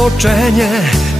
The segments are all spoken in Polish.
zmroczenie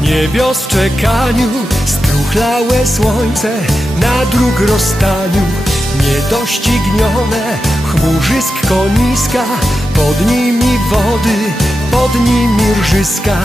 niebios w czekaniu Struchlałe słońce na dróg rozstaniu. Niedoścignione chmurzysk koniska Pod nimi wody, pod nimi rżyska.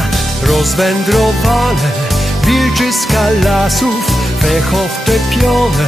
Rozwędrowane wilczyska lasów Fecho wczepione,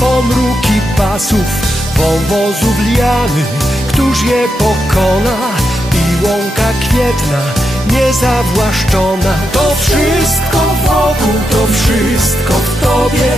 pomruki pasów Wąwozów liany, któż je pokona? I łąka kwietna niezawłaszczona. To wszystko wokół, to wszystko w Tobie.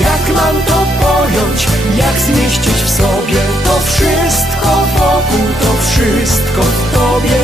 Jak mam to pojąć, jak zmieścić w sobie? To wszystko wokół, to wszystko w Tobie.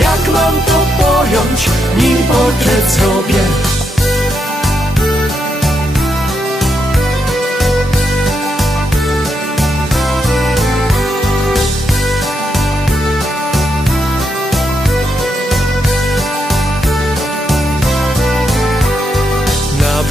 Jak mam to pojąć, nim portret zrobię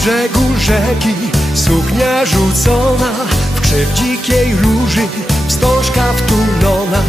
brzegu rzeki Suknia rzucona w krzew dzikiej róży Wstążka wtulona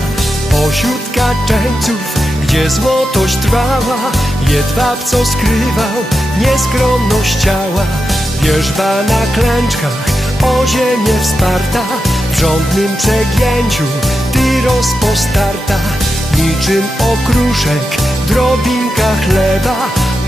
pośród kaczeńców Gdzie złotość trwała Jedwab co skrywał nieskromność ciała. Wierzba na klęczkach o ziemię wsparta W żądnym przegięciu ty rozpostarta Niczym okruszek, drobinka chleba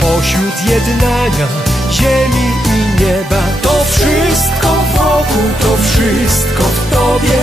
Pośród jednania ziemi i nieba. To wszystko wokół, to wszystko w Tobie.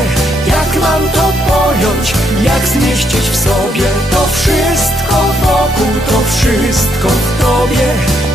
Jak mam to pojąć, jak zmieścić w sobie? To wszystko wokół, to wszystko w Tobie.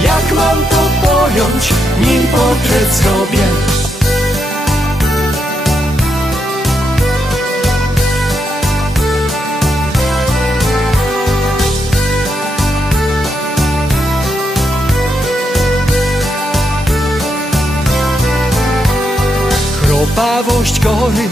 Jak mam to pojąć, nim portret zrobię Kropawość kory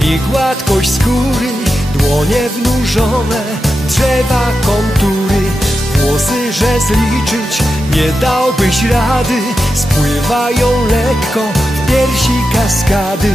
i gładkość skóry Dłonie wnurzone, drzewa kontury. Włosy, że zliczyć nie dałbyś rady Spływają lekko w piersi kaskady.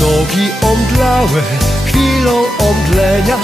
Nogi omdlałe chwilą omdlenia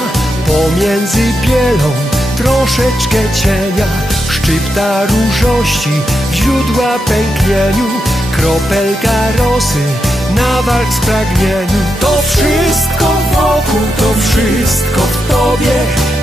Pomiędzy bielą troszeczkę cienia. Szczypta różości w źródła pęknieniu Kropelka rosy na walk z pragnieniu To wszystko wokół, to wszystko w Tobie.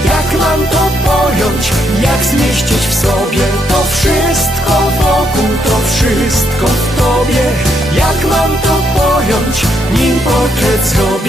Jak mam to pojąć, jak zmieścić w sobie? To wszystko wokół, to wszystko w Tobie. Jak mam to pojąć, nim portret zrobię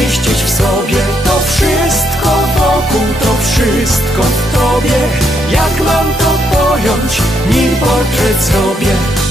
zmieścić w sobie To wszystko wokół, to wszystko w Tobie. Jak mam to pojąć, nim portret zrobię